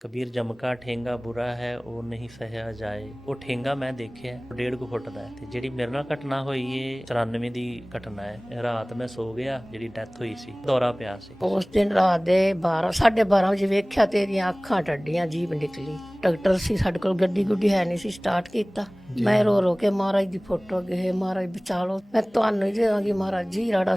ਕਬੀਰ ਜਮਕਾ ਠੇਂਗਾ ਬੁਰਾ ਹੈ, ਉਹ ਨਹੀਂ ਸਹਿਆ ਜਾਏ। ਉਹ ਠੇਂਗਾ ਮੈਂ ਦੇਖਿਆ, ਡੇਢ ਕੁ ਫੁੱਟ ਦਾ ਹੈ ਤੇ ਜਿਹੜੀ ਮੇਰੇ ਨਾਲ ਘਟਨਾ ਹੋਈ ਏ 94 ਦੀ ਘਟਨਾ ਹੈ। ਰਾਤ ਮੈਂ ਸੋ ਗਿਆ, ਜਿਹੜੀ ਡੈਥ ਹੋਈ ਸੀ, ਦੌਰਾ ਪਿਆ ਸੀ। ਉਸ ਦਿਨ ਰਾਤ ਦੇ 12 12:30 ਵਜੇ ਵੇਖਿਆ ਤੇਰੀਆਂ ਅੱਖਾਂ ਟੱਡੀਆਂ, ਜੀਭ ਨਿਕਲੀ। ਡਾਕਟਰ ਸੀ ਸਾਡੇ ਕੋਲ ਗੱਡੀ ਗੁੱਡੀ ਹੈ ਨਹੀਂ ਸੀ ਸਟਾਰਟ ਕੀਤਾ। ਮੈਂ ਰੋ ਰੋ ਕੇ ਮਹਾਰਾਜ ਦੀ ਫੋਟੋ ਅੱਗੇ ਹੈ ਮਹਾਰਾਜ ਬਚਾ ਲਓ। ਮੈਂ ਤੁਹਾਨੂੰ ਹੀ ਦੇਵਾਂਗੀ ਮਹਾਰਾਜ ਜੀ ਰਾੜਾ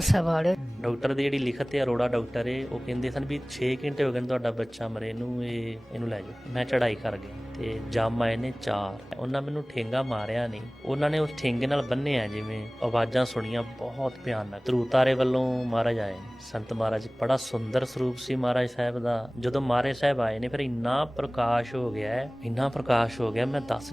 ਸਵਾੜੇ ਡਾਕਟਰ ਦੀ ਜਿਹੜੀ ਲਿਖਤ ਹੈ ਅਰੋੜਾ ਡਾਕਟਰ ਏ ਉਹ ਕਹਿੰਦੇ ਸਨ ਵੀ 6 ਘੰਟੇ ਹੋ ਗਏ ਨੇ ਤੁਹਾਡਾ ਬੱਚਾ ਮਰੇ ਨੂੰ ਇਹ ਇਹਨੂੰ ਲੈ ਜਾਓ। ਮੈਂ ਚੜਾਈ ਕਰ ਗਿਆ ਤੇ ਜੰਮ ਆਏ ਨੇ ਚਾਰ। ਉਹਨਾਂ ਮੈਨੂੰ ਠੇਂਗਾ ਮਾਰਿਆ ਨਹੀਂ। ਉਹਨਾਂ ਨੇ ਉਸ ਠੇਂਗੇ ਨਾਲ ਬੰਨਿਆ ਜਿਵੇਂ ਆਵਾਜ਼ਾਂ ਸੁਣੀਆਂ ਬਹੁਤ ਭਿਆਨਕ। ਤਰੂਤਾਰੇ ਵੱਲੋਂ ਮਹਾਰਾਜ ਆਏ। ਨੇ। ਸੰਤ ਮਹਾਰਾਜ ਬੜਾ ਸੁੰਦਰ ਸਰੂਪ ਸੀ ਮਹਾਰਾਜ ਸਾਹਿਬ ਦਾ। ਜਦੋਂ ਮਹਾਰਾਜ ਸਾਹਿਬ ਆਏ ਨੇ ਫਿਰ ਇੰਨਾ ਪ੍ਰਕਾਸ਼ ਹੋ ਗਿਆ ਹੈ, ਇੰਨਾ ਪ੍ਰਕਾਸ਼ ਹੋ ਗਿਆ ਮੈਂ ਦੱਸ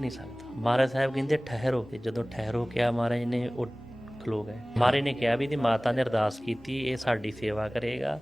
ਨਹੀਂ ਸਕਦਾ। ਮਹਾਰਾਜ ਸਾਹਿਬ ਕਹਿੰਦੇ ਠਹਿਰੋ ਤੇ ਜਦੋਂ ਠਹਿਰੋ ਕਿਹਾ ਮਹਾਰਾਜ ਨੇ ਉਹ ਖਲੋ ਗਏ। ਮਹਾਰਾਜ ਨੇ ਕਿਹਾ ਵੀ ਦੀ ਮਾਤਾ ਨੇ ਅਰਦਾਸ ਕੀਤੀ ਇਹ ਸਾਡੀ ਸੇਵਾ ਕਰੇਗਾ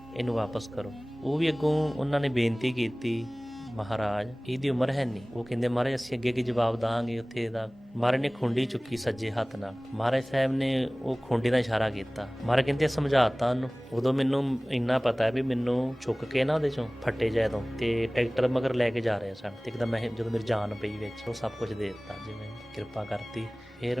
ਇਹਨੂੰ ਵਾਪਸ ਕਰੋ। ਉਹ ਵੀ ਅੱਗੋਂ ਉਹਨਾਂ ਨੇ ਬੇਨਤੀ ਕੀਤੀ ਮਹਾਰਾਜ, ਇਹਦੀ ਉਮਰ ਹੈ ਨਹੀਂ। ਉਹ ਕਹਿੰਦੇ, ਮਹਾਰਾਜ, ਅਸੀਂ ਅੱਗੇ ਕੀ ਜਵਾਬ ਦਾਂਗੇ। ਉੱਥੇ ਇਹਦਾ, ਮਹਾਰਾਜ ਨੇ ਖੁੰਡੀ ਚੁੱਕੀ ਸੱਜੇ ਹੱਥ ਨਾਲ। ਮਹਾਰਾਜ ਸਾਹਿਬ ਨੇ ਉਹ ਖੁੰਡੀ ਦਾ ਇਸ਼ਾਰਾ ਕੀਤਾ। ਮਹਾਰਾਜ ਕਹਿੰਦੇ, ਸਮਝਾਤਾ ਉਹਨੂੰ। ਉਦੋਂ ਮੈਨੂੰ ਇੰਨਾ ਪਤਾ ਹੈ ਵੀ ਮੈਨੂੰ ਚੁੱਕ ਕੇ ਨਾ ਉਹਦੇ ਚੋਂ ਫੱਟੇ ਜਾਏ ਤੋਂ ਤੇ ਟਰੈਕਟਰ ਮਗਰ ਲੈ ਕੇ ਜਾ ਰਹੇ ਸਨ ਤੇ ਇੱਕਦਮ ਮੈਂ ਜਦੋਂ ਮੇਰੀ ਜਾਨ ਪਈ ਵਿੱਚ, ਉਹ ਸਭ ਕੁਝ ਦੇ ਦਿੱਤਾ, ਜਿਵੇਂ ਕਿਰਪਾ ਕਰਤੀ। ਫਿਰ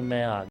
ਮੈਂ ਆ